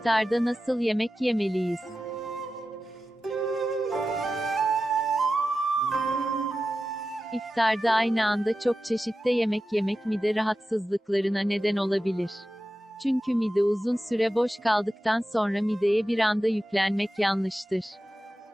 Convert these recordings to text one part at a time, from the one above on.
İftarda nasıl yemek yemeliyiz? İftarda aynı anda çok çeşitte yemek yemek mide rahatsızlıklarına neden olabilir. Çünkü mide uzun süre boş kaldıktan sonra mideye bir anda yüklenmek yanlıştır.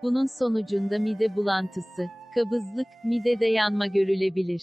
Bunun sonucunda mide bulantısı, kabızlık, midede yanma görülebilir.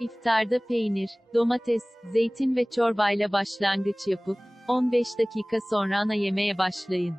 İftarda peynir, domates, zeytin ve çorbayla başlangıç yapıp, 15 dakika sonra ana yemeğe başlayın.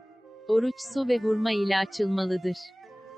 Oruç su ve hurma ile açılmalıdır.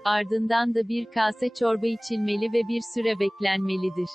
Ardından da bir kase çorba içilmeli ve bir süre beklenmelidir.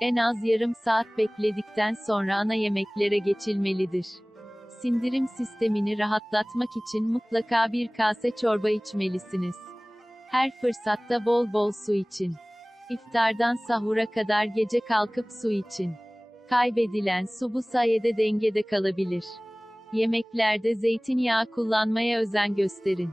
En az yarım saat bekledikten sonra ana yemeklere geçilmelidir. Sindirim sistemini rahatlatmak için mutlaka bir kase çorba içmelisiniz. Her fırsatta bol bol su için. İftardan sahura kadar gece kalkıp su için. Kaybedilen su bu sayede dengede kalabilir. Yemeklerde zeytinyağı kullanmaya özen gösterin.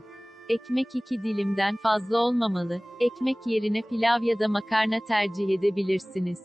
Ekmek iki dilimden fazla olmamalı, ekmek yerine pilav ya da makarna tercih edebilirsiniz.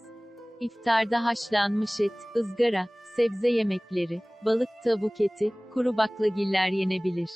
İftarda haşlanmış et, ızgara, sebze yemekleri, balık tavuk eti, kuru baklagiller yenebilir.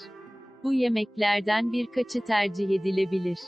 Bu yemeklerden birkaçı tercih edilebilir.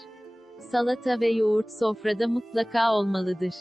Salata ve yoğurt sofrada mutlaka olmalıdır.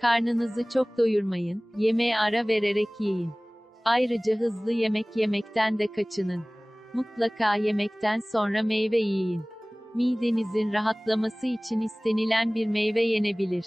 Karnınızı çok doyurmayın, yemeğe ara vererek yiyin. Ayrıca hızlı yemek yemekten de kaçının. Mutlaka yemekten sonra meyve yiyin. Midenizin rahatlaması için istenilen bir meyve yenebilir.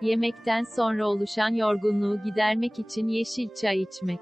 Yemekten sonra oluşan yorgunluğu gidermek için yeşil çay içmek.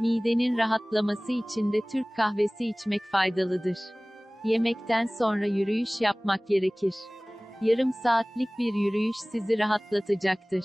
Midenin rahatlaması için de Türk kahvesi içmek faydalıdır. Yemekten sonra yürüyüş yapmak gerekir. Yarım saatlik bir yürüyüş sizi rahatlatacaktır.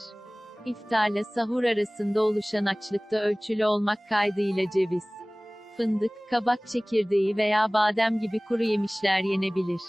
İftarla sahur arasında oluşan açlıkta ölçülü olmak kaydıyla ceviz, fındık, kabak çekirdeği veya badem gibi kuru yemişler yenebilir.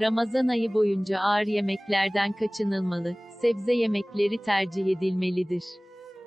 Ramazan ayı boyunca ağır yemeklerden kaçınılmalı, sebze yemekleri tercih edilmelidir.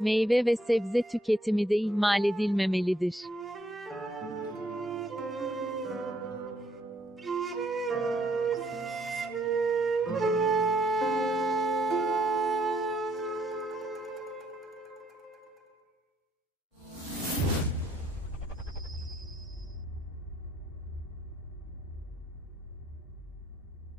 Meyve ve sebze tüketimi de ihmal edilmemelidir.